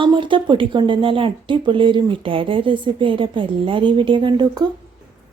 അമൃതപ്പൊടി പൊടിക്കൊണ്ട് നല്ല അടിപൊളി ഒരു മിഠായിയുടെ റെസിപ്പി ആയിട്ട് അപ്പോൾ എല്ലാവരും ഈ വീഡിയോ കണ്ടു നോക്കൂ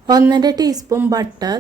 ഒന്നര ടീസ്പൂൺ ബട്ടർ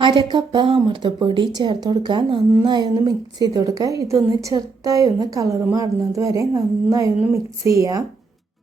അരക്കപ്പ് കപ്പ് അമൃതപ്പൊടി ചേർത്ത് കൊടുക്കുക. നന്നായി ഒന്ന് മിക്സ് ചെയ്ത് കൊടുക്കുക. ഇതൊന്ന് ചെറുതായി ഒന്ന് കളർ മാറുന്നത് വരെ നന്നായി ഒന്ന് മിക്സ് ചെയ്യുക.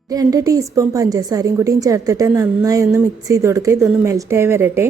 രണ്ട് ടീസ്പൂൺ പഞ്ചസാരയും കൂടിയും ചേർത്തിട്ട് നന്നായി ഒന്ന് മിക്സ് ചെയ്ത് കൊടുക്കുക. ഇതൊന്ന് മെൽറ്റായി വരട്ടെ.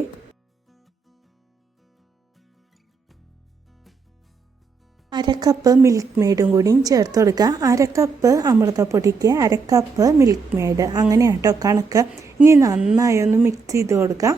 അര കപ്പ് മിൽക്ക് മെയ്ഡും കൂടിയും ചേർത്ത് കൊടുക്കുക. അരക്കപ്പ് കപ്പ് അമൃതപ്പൊടിക്ക് അരക്കപ്പ് കപ്പ് മിൽക്ക് മെയ്ഡ് അങ്ങനെ കേട്ടോ കണക്ക്. ഇനി നന്നായി ഒന്ന് മിക്സ് ചെയ്ത് കൊടുക്കുക.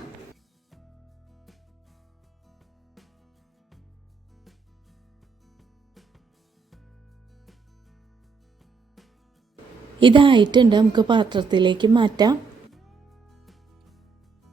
ഇതായിട്ടുണ്ട്. നമുക്ക് പാത്രത്തിലേക്ക് മാറ്റാം.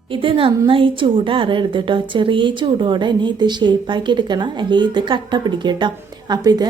ഇത് നന്നായി ചൂടാറരുത് കേട്ടോ ചെറിയ ചൂടോടെ തന്നെ ഇത് ഷേപ്പാക്കി എടുക്കണം അല്ലെങ്കിൽ ഇത് കട്ട പിടിക്കും കേട്ടോ അപ്പോൾ ഇത്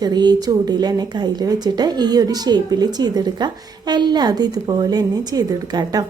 ചെറിയ ചൂടിൽ തന്നെ കയ്യിൽ വെച്ചിട്ട് ഈ ഒരു ഷേപ്പിൽ ചെയ്തെടുക്കുക. എല്ലാതും ഇതുപോലെ തന്നെ ചെയ്തെടുക്കുക കേട്ടോ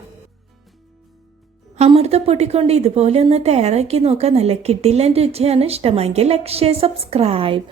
അമൃത പൊട്ടിക്കൊണ്ട് ഇതുപോലെ ഒന്ന് തയ്യാറാക്കി നോക്കുക നല്ല കിട്ടില്ല രുചിയാണ്. ഇഷ്ടമെങ്കിൽ ലക്ഷ്യ സബ്സ്ക്രൈബ്